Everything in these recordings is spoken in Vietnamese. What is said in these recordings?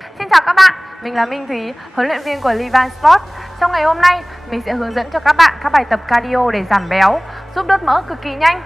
Xin chào các bạn, mình là Minh Thúy, huấn luyện viên của Levan Sport. Trong ngày hôm nay, mình sẽ hướng dẫn cho các bạn các bài tập cardio để giảm béo, giúp đốt mỡ cực kỳ nhanh.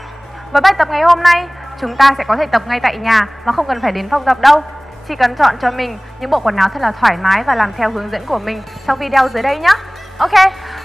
Với bài tập ngày hôm nay, chúng ta sẽ có thể tập ngay tại nhà mà không cần phải đến phòng tập đâu. Chỉ cần chọn cho mình những bộ quần áo thật là thoải mái và làm theo hướng dẫn của mình trong video dưới đây nhé. Ok,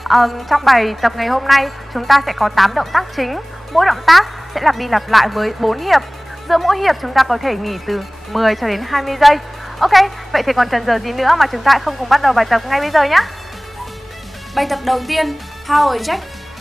um, trong bài tập ngày hôm nay chúng ta sẽ có 8 động tác chính. Mỗi động tác sẽ lặp đi lặp lại với 4 hiệp. Giữa mỗi hiệp chúng ta có thể nghỉ từ 10 cho đến 20 giây. Ok, vậy thì còn chần chờ gì nữa mà chúng ta không cùng bắt đầu bài tập ngay bây giờ nhé. Bài tập đầu tiên, Power Jack.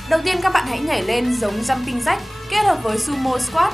Đầu tiên các bạn hãy nhảy lên giống jumping jack kết hợp với sumo squat.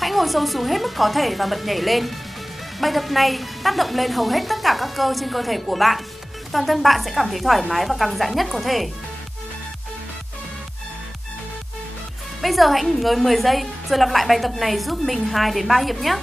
Hãy ngồi sâu xuống hết mức có thể và bật nhảy lên. Bài tập này tác động lên hầu hết tất cả các cơ trên cơ thể của bạn. Toàn thân bạn sẽ cảm thấy thoải mái và căng giãn nhất có thể. Bây giờ hãy nghỉ ngơi 10 giây rồi lặp lại bài tập này giúp mình 2 đến 3 hiệp nhé.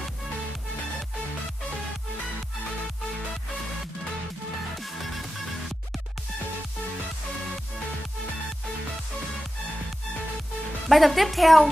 Bài tập tiếp theo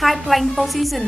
High Plank Position.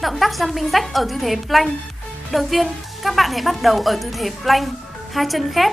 Động tác jumping jack ở tư thế plank. Đầu tiên, các bạn hãy bắt đầu ở tư thế plank. Hai chân khép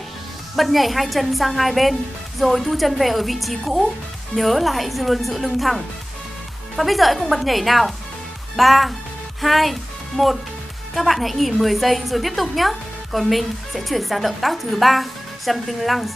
Bật nhảy hai chân sang hai bên Rồi thu chân về ở vị trí cũ. Nhớ là hãy luôn giữ lưng thẳng. Và bây giờ hãy cùng bật nhảy nào. 3, 2, 1 Các bạn hãy nghỉ 10 giây rồi tiếp tục nhé. Còn mình sẽ chuyển sang động tác thứ ba Jumping lunge.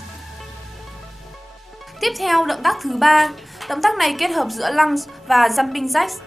Tiếp theo, động tác thứ ba Động tác này kết hợp giữa lunge và jumping jacks.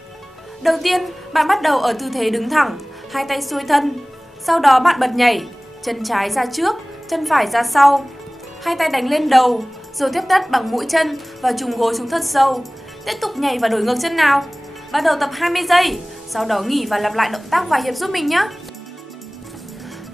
Đầu tiên, bạn bắt đầu ở tư thế đứng thẳng, hai tay xuôi thân. Sau đó bạn bật nhảy, chân trái ra trước, chân phải ra sau. Hai tay đánh lên đầu, rồi tiếp đất bằng mũi chân và trùng gối xuống thật sâu. Tiếp tục nhảy và đổi ngược chân nào. Bắt đầu tập 20 giây, sau đó nghỉ và lặp lại động tác vài hiệp giúp mình nhé.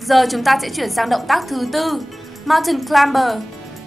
Giờ chúng ta sẽ chuyển sang động tác thứ tư, Mountain Climber.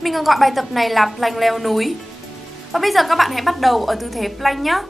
Mình còn gọi bài tập này là plank leo núi. Và bây giờ các bạn hãy bắt đầu ở tư thế plank nhé.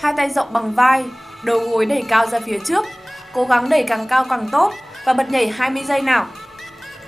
Hai tay rộng bằng vai, đầu gối đẩy cao ra phía trước. Cố gắng đẩy càng cao càng tốt và bật nhảy 20 giây nào.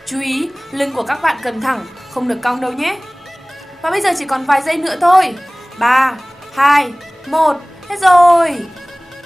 Chú ý, lưng của các bạn cần thẳng, không được cong đâu nhé. Và bây giờ chỉ còn vài giây nữa thôi. 3, 2, 1, hết rồi.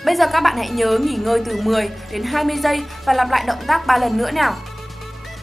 Bây giờ các bạn hãy nhớ nghỉ ngơi từ 10 đến 20 giây và lặp lại động tác 3 lần nữa nào.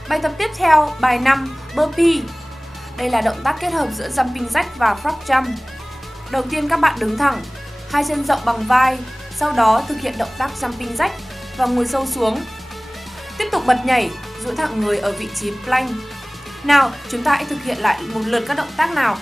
Bài tập tiếp theo, bài 5, burpee. Đây là động tác kết hợp giữa jumping jack và frog jump. Đầu tiên các bạn đứng thẳng, hai chân rộng bằng vai, sau đó thực hiện động tác jumping jack và ngồi sâu xuống. Tiếp tục bật nhảy, duỗi thẳng người ở vị trí plank. Nào, chúng ta hãy thực hiện lại một lượt các động tác nào.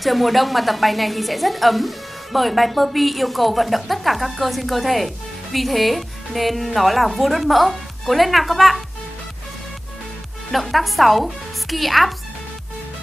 Trời mùa đông mà tập bài này thì sẽ rất ấm, bởi bài burpee yêu cầu vận động tất cả các cơ trên cơ thể. Vì thế nên nó là vua đốt mỡ. Cố lên nào các bạn! Động tác 6, ski ups.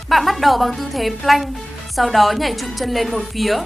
Bạn bắt đầu bằng tư thế plank, sau đó nhảy trụ chân lên một phía,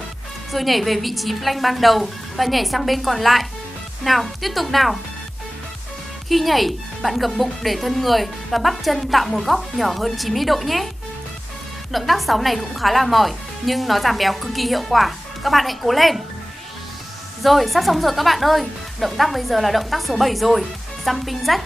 rồi nhảy về vị trí plank ban đầu và nhảy sang bên còn lại. Nào, tiếp tục nào. Khi nhảy, bạn gập bụng để thân người và bắp chân tạo một góc nhỏ hơn 90 độ nhé. Động tác 6 này cũng khá là mỏi, nhưng nó giảm béo cực kỳ hiệu quả. Các bạn hãy cố lên. Rồi, sắp xong rồi các bạn ơi. Động tác bây giờ là động tác số 7 rồi, jumping jack.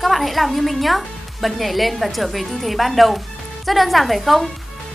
Các bạn hãy làm như mình nhé bật nhảy lên và trở về tư thế ban đầu. Rất đơn giản phải không?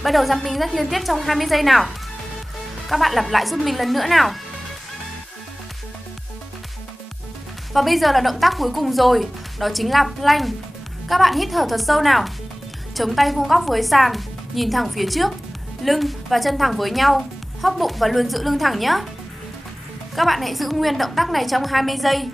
Bắt đầu jumping rất liên tiếp trong 20 giây nào. Các bạn lặp lại giúp mình lần nữa nào. Và bây giờ là động tác cuối cùng rồi, đó chính là plank. Các bạn hít thở thật sâu nào. Chống tay vuông góc với sàn, nhìn thẳng phía trước, lưng và chân thẳng với nhau, hóp bụng và luôn giữ lưng thẳng nhé. Các bạn hãy giữ nguyên động tác này trong 20 giây.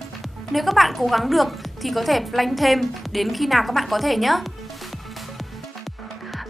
Nếu các bạn cố gắng được thì có thể plank thêm đến khi nào các bạn có thể nhé.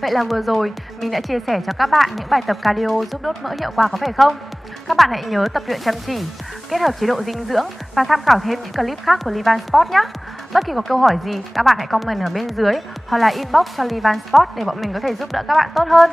Vậy là vừa rồi mình đã chia sẻ cho các bạn những bài tập cardio giúp đốt mỡ hiệu quả có phải không? Các bạn hãy nhớ tập luyện chăm chỉ, kết hợp chế độ dinh dưỡng và tham khảo thêm những clip khác của Livan Sport nhé. Bất kỳ có câu hỏi gì, các bạn hãy comment ở bên dưới hoặc là inbox cho Livan Sport để bọn mình có thể giúp đỡ các bạn tốt hơn.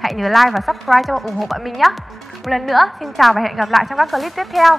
Hãy nhớ like và subscribe cho ủng hộ bọn mình nhé. Một lần nữa, xin chào và hẹn gặp lại trong các clip tiếp theo.